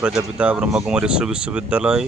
প্রজাপিতা ব্রহ্মকুমারী ঈশ্বর বিশ্ববিদ্যালয়,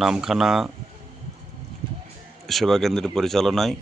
নামখানা সেবা কেন্দ্রের পরিচালনায়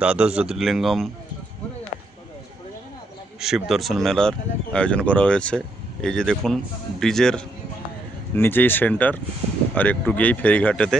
দ্বাদশ জ্যোতির্লিঙ্গম শিব দর্শন মেলার আয়োজন করা হয়েছে। এই যে দেখুন, ব্রিজের নিচেই সেন্টার, আর একটু গিয়েই ফেরিঘাটেতে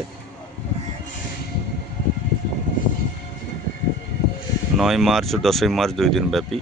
নয় মার্চ ও দশই মার্চ দুই দিন ব্যাপী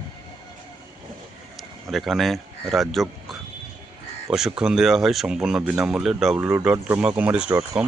আর এখানে রাজ্যক প্রশিক্ষণ দেওয়া হয় সম্পূর্ণ বিনামূল্যে W dot Brahmakumaris dot com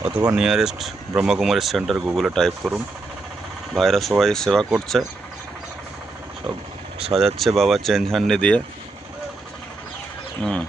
অথবা নিয়ারেস্ট ব্রহ্মাকুমারিস সেন্টার গুগলে টাইপ করুন। ভাইরা সবাই সেবা করছে। সব সাজাচ্ছে, বাবা চেঞ্জ হান্ডি দিয়ে। হুম।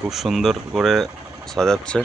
খুব সুন্দর করে সাজাচ্ছে।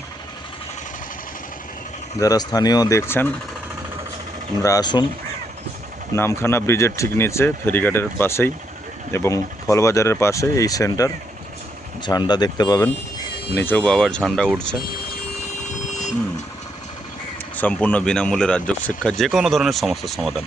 যারা স্থানীয় দেখছেন, আমরা আসুন। নামখানা ব্রিজের ঠিক নিচে, ফেরিঘাটের পাশেই এবং ফলবাজারের পাশে এই সেন্টার। ঝান্ডা দেখতে পাবেন। নিচেও বাবার ঝান্ডা উঠছে। সম্পূর্ণ বিনামূল্যে রাজ্য শিক্ষা, যে কোনো ধরনের সমস্যার সমাধান।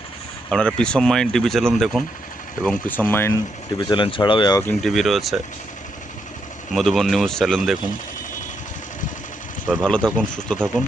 আপনারা peace of mind TV channel দেখুন এবং peace of mind TV channel ছাড়াও অ্যাওয়াকিং টিভি রয়েছে। মধুবন নিউজ চ্যানেল দেখুন। সবাই ভালো থাকুন, সুস্থ থাকুন।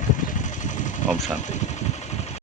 ওম শান্তি।